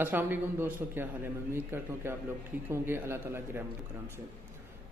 वालेकुम दोस्तों, क्या हाल है? मैं उम्मीद करता हूँ कि आप लोग ठीक होंगे। अल्लाह ताला की रहमत करम से।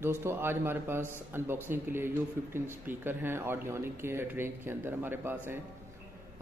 दोस्तों, आज हमारे पास अनबॉक्सिंग के लिए यू फिफ्टीन स्पीकर हैं ऑडियोनिक के रेंज के अंदर हमारे पास हैं।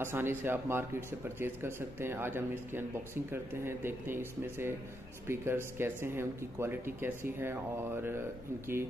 आसानी से आप मार्केट से परचेज़ कर सकते हैं। आज हम इसकी अनबॉक्सिंग करते हैं। देखते हैं इसमें से स्पीकर्स कैसे हैं, उनकी क्वालिटी कैसी है और इनकी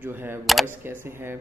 जो है वॉइस कैसे है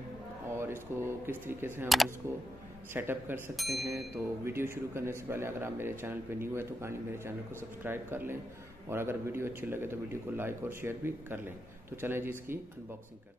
और इसको किस तरीके से हम इसको सेटअप कर सकते हैं। तो वीडियो शुरू करने से पहले अगर आप मेरे चैनल पर न्यू है तो कहानी मेरे चैनल को सब्सक्राइब कर लें। और अगर वीडियो अच्छी लगे तो वीडियो को लाइक और शेयर भी कर लें। तो चलें जी इसकी अनबॉक्सिंग करते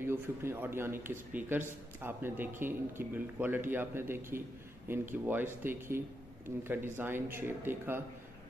यू फिफ्टीन ऑडियानिक के स्पीकर्स आपने देखी, इनकी बिल्ड क्वालिटी आपने देखी, इनकी वॉइस देखी, इनका डिज़ाइन शेप देखा,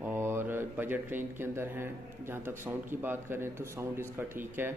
और बजट रेंज के अंदर हैं। जहाँ तक साउंड की बात करें तो साउंड इसका ठीक है।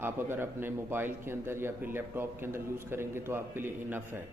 आप अगर अपने मोबाइल के अंदर या फिर लैपटॉप के अंदर यूज़ करेंगे तो आपके लिए इनफ है।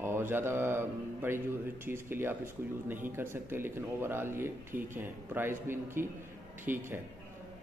और ज़्यादा बड़ी चीज़ के लिए आप इसको यूज़ नहीं कर सकते, लेकिन ओवरऑल ये ठीक है। प्राइस भी इनकी ठीक है।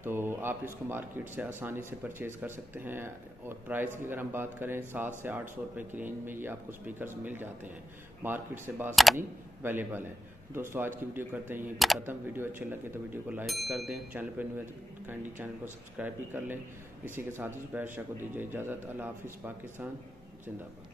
तो आप इसको मार्केट से आसानी से परचेज़ कर सकते हैं और प्राइस की अगर हम बात करें, सात से आठ सौ रुपये की रेंज में ये आपको स्पीकर्स मिल जाते हैं। मार्केट से बासानी अवेलेबल है। दोस्तों, आज की वीडियो करते हैं यहीं पे ख़त्म। वीडियो अच्छे लगे तो वीडियो को लाइक कर दें। चैनल पर न्यू है तो काइंडली चैनल को सब्सक्राइब भी कर लें। इसी के साथ ही पैरशाह को दीजिए इजाज़त। अल्लाह हाफिज़, पाकिस्तान, जिंदाबाद।